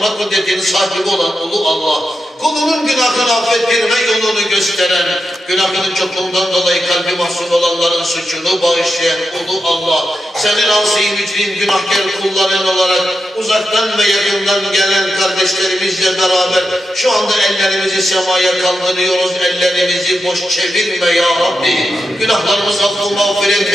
anlama kudretinin sahibi olan ulu Allah, kulunun günahını affettirme yolunu gösteren, günahının çokluğundan dolayı kalbi mahzun olanların suçunu bağışlayan ulu Allah, senin asi mücrim günahkar kulların olarak uzaktan ve yakından gelen kardeşlerimizle beraber şu anda ellerimizi semaya kaldırıyoruz, ellerimizi boş çevirme ya Rabbi. Günahlarımızı affı mağfiret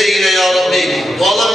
eyle ya Rabbi. Dualarımızı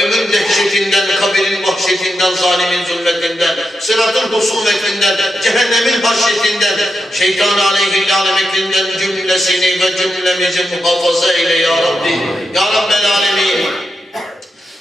ölümün dehşetinden, kabirin vahşetinden, zalimin zulmetinden, sıratın husumetinden, cehennemin haşyetinden, şeytan aleyhi alemetinden cümlesini ve cümlemizi muhafaza eyle ya Rabbi. Ya alemin.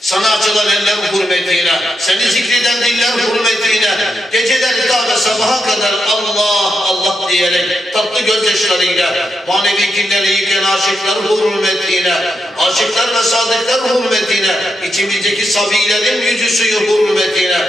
Sana açılan eller hürmetine, seni zikreden diller hürmetine, geceden ta sabaha kadar Allah Allah diyerek tatlı gözyaşlarıyla manevi kinleri yıkan aşıklar hürmetine, aşıklar ve sadıklar hürmetine, içimizdeki sabilerin yüzü suyu hürmetine,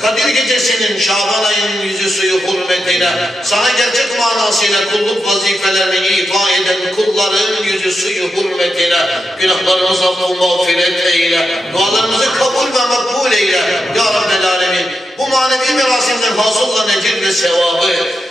Kadir gecesinin Şaban ayının yüzü suyu hürmetine, sana gerçek manasıyla kulluk vazifelerini ifa eden kulların yüzü suyu hürmetine, günahlarımızı affı mağfiret eyle, dualarımızı kabul ve makbul eyle. Ya Rabbel Alemin, bu manevi merasimden hasılla necir ve sevabı,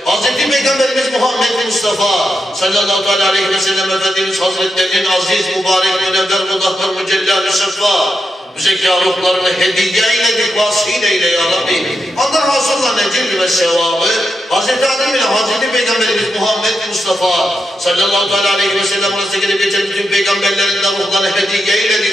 Hz. Peygamberimiz Muhammed Mustafa sallallahu aleyhi ve sellem Efendimiz Hazretlerinin aziz, mübarek, münevver, mudahhar, mücellal-i sefa, müzekka ruhlarını hediye eyledik, vasil eyle ya Rabbi. Ondan hasılla necir ve sevabı, Hz. Adem ile Hz. Peygamberimiz Muhammed Mustafa sallallahu aleyhi ve sellem arasında gelip geçen bütün peygamberlerin de ruhlarını hediye eyledik,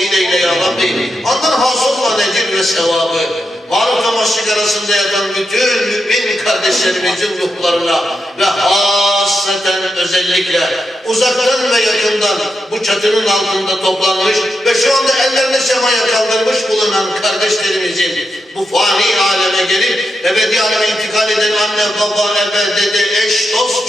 sen vasil eyle ya Rabbi. Ondan hasılla necir ve sevabı, Varlık ve maçlık arasında yatan bütün mümin kardeşlerimizin ruhlarına ve hasaten özellikle uzaktan ve yakından bu çatının altında toplanmış ve şu anda ellerini semaya kaldırmış bulunan kardeşlerimizin bu fani aleme gelip ebedi aleme intikal eden anne, baba, ebe, dede, eş, dost,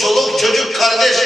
çoluk, çocuk, kardeş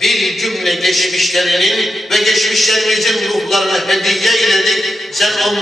bir cümle geçmişlerinin ve geçmişlerimizin eyledik.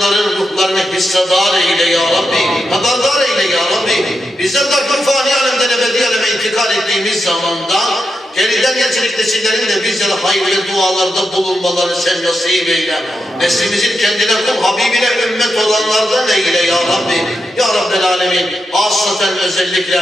Sen onların ruhlarını hissedar eyle ya Rabbi. Haberdar eyle ya Rabbi. Bizler de bu fani alemden ebedi aleme intikal ettiğimiz zamanda geriden geçecek nesillerin de bizlere hayır ve dualarda bulunmaları sen nasip eyle. Neslimizin kendine kul, Habibine ümmet olanlardan eyle ya Rabbi. Ya Rabbel Alemin. Hasaten özellikle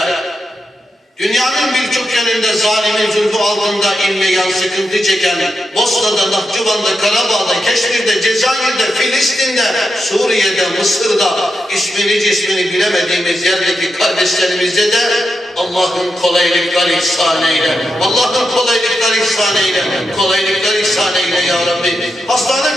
Dünyanın birçok yerinde zalimin zulmü altında inleyen, sıkıntı çeken, Bosna'da, Nahçıvan'da, Karabağ'da, Keşmir'de, Cezayir'de, Filistin'de, Suriye'de, Mısır'da ismini cismini bilemediğimiz yerdeki kardeşlerimize de Allah'ın kolaylıklar ihsan eyle. Allah'ın kolaylıklar ihsan eyle. Kolaylıklar ihsan eyle ya Rabbi.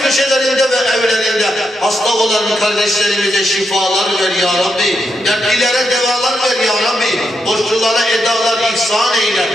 Köşelerinde ve evlerinde hasta olan kardeşlerimize şifalar ver ya Rabbi. Dertlilere devalar ver ya Rabbi. Borçlulara edalar ihsan eyle.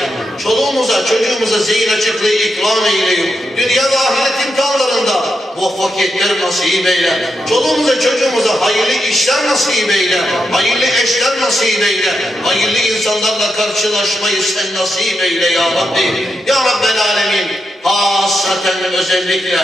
Çoluğumuza, çocuğumuza zihin açıklığı ikram eyle. Dünya ve ahiret imtihanlarında muvaffakiyetler nasip eyle. Çoluğumuza, çocuğumuza hayırlı işler nasip eyle. Hayırlı eşler nasip eyle. Hayırlı insanlarla karşılaşmayı sen nasip eyle ya Rabbi. Ya Rabbel Alemin. Hasaten özellikle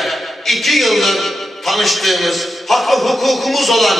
iki yıldır tanıştığımız, hak hukukumuz olan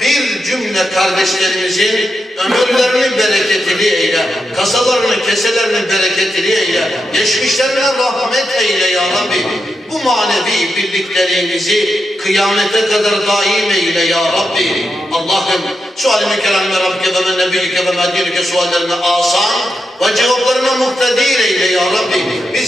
bir cümle kardeşlerimizin ömürlerini bereketli eyle, kasalarını, keselerini bereketli eyle, geçmişlerine rahmet eyle ya Rabbi. Bu manevi birliklerimizi kıyamete kadar daim eyle ya Rabbi. Allah'ım şu alemi kelamine Rabbike ve nebiyyike ve medyenike suallerine asan ve cevaplarına muhtedir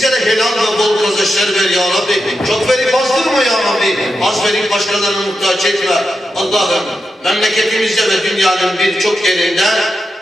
Rabbi. Bizlere helal ve bol kazançlar ver ya Rabbi. Çok verip azdırma ya Rabbi. Az verip başkalarına muhtaç etme. Allah'ım memleketimizde ve dünyanın birçok yerinde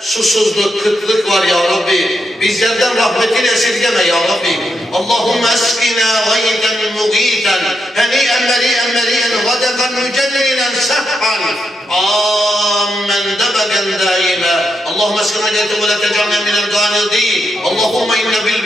susuzluk, kıtlık var ya Rabbi. Bizlerden rahmetini esirgeme ya Rabbi. Allahümme eskina gayden mugiten, heniyen meriyen meriyen, gadefen mücellinen sehhan, amen debegen daime. Allahümme eskina gayden ve la tecalne minel ganidin. Allahümme inne bil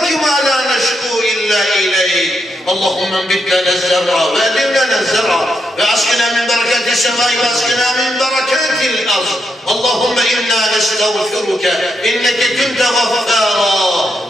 lafai ve zanki ma la neşku illa ileyh. اللهم انبت لنا الزرع وادم لنا الزرع واسقنا من بركات السماء واسقنا من بركات الارض اللهم انا نستغفرك انك كنت غفارا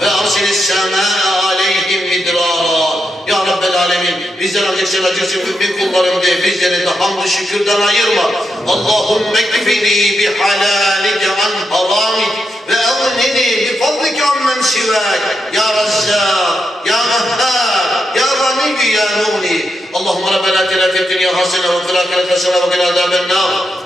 وارسل السماء عليهم مدرارا Ya Rabbel Alemin bizden ancak sen acırsın mümin kullarım diye bizleri de hamd şükürden ayırma. Allahümme kfini bi halalike an haramik ve evnini فضلك عمن سواك يا رزاق يا غفار يا غني يا نوني اللهم ربنا اتنا في الدنيا حسنة وفي الآخرة حسنة وقنا عذاب النار.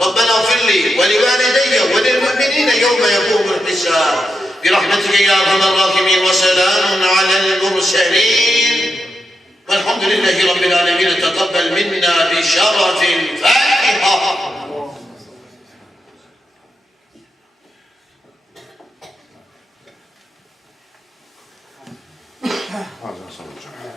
ربنا اغفر لي ولوالدي وللمؤمنين يوم يقوم الحساب. برحمتك يا أرحم الراحمين وسلام على المرسلين. والحمد لله رب العالمين تقبل منا بشرف فاتحه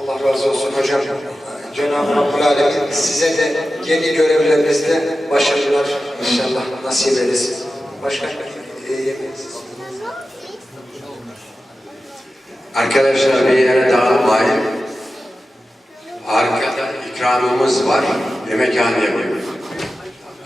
Allah razı olsun hocam. Cenab-ı Rabbül Alemin size de yeni görevlerinizde başarılar inşallah nasip eylesin. Başka e, Arkadaşlar bir yere dağılmayın. Arkada ikramımız var. Yemekhane yapıyoruz.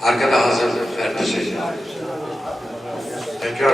Arkada hazır. Tekrar